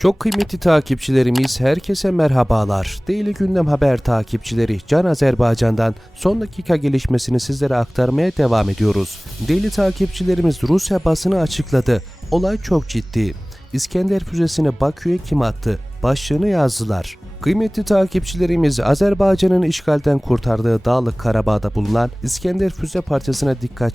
Çok kıymetli takipçilerimiz herkese merhabalar. Daily Gündem Haber takipçileri Can Azerbaycan'dan son dakika gelişmesini sizlere aktarmaya devam ediyoruz. Daily takipçilerimiz Rusya basını açıkladı. Olay çok ciddi. İskender füzesini Bakü'ye kim attı? Başlığını yazdılar. Kıymetli takipçilerimiz Azerbaycan'ın işgalden kurtardığı Dağlık Karabağ'da bulunan İskender füze parçasına dikkat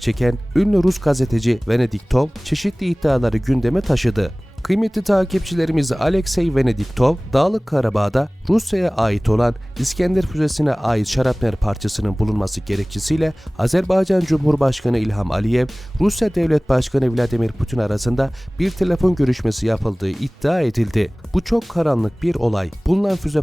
çeken ünlü Rus gazeteci Venediktov çeşitli iddiaları gündeme taşıdı. Kıymetli takipçilerimiz Alexey Venediktov, Dağlık Karabağ'da Rusya'ya ait olan İskender füzesine ait şarapnel parçasının bulunması gerekçesiyle Azerbaycan Cumhurbaşkanı İlham Aliyev, Rusya Devlet Başkanı Vladimir Putin arasında bir telefon görüşmesi yapıldığı iddia edildi. Bu çok karanlık bir olay. Bulunan füze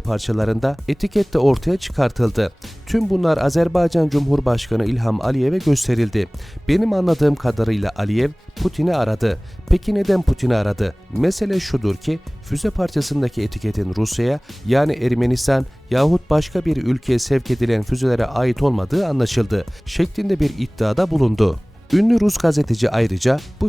parçalarında etikette ortaya çıkartıldı. Tüm bunlar Azerbaycan Cumhurbaşkanı İlham Aliyev'e gösterildi. Benim anladığım kadarıyla Aliyev Putin'i aradı. Peki neden Putin'i aradı? Mesele şudur ki füze parçasındaki etiketin Rusya'ya yani Ermenistan yahut başka bir ülkeye sevk edilen füzelere ait olmadığı anlaşıldı şeklinde bir iddiada bulundu. Ünlü Rus gazeteci ayrıca bu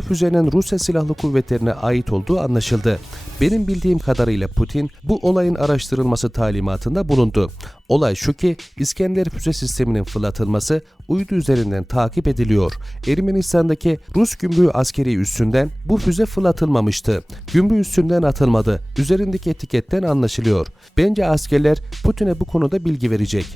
füzenin Rusya Silahlı Kuvvetlerine ait olduğu anlaşıldı. Benim bildiğim kadarıyla Putin bu olayın araştırılması talimatında bulundu. Olay şu ki İskender füze sisteminin fırlatılması uydu üzerinden takip ediliyor. Ermenistan'daki Rus gümrüğü askeri üssünden bu füze fırlatılmamıştı. Gümrüğü üssünden atılmadı. Üzerindeki etiketten anlaşılıyor. Bence askerler Putin'e bu konuda bilgi verecek.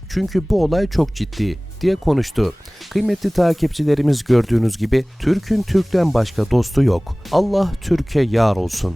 Çünkü bu olay çok ciddi diye konuştu. Kıymetli takipçilerimiz gördüğünüz gibi Türk'ün Türk'ten başka dostu yok. Allah Türkiye yar olsun.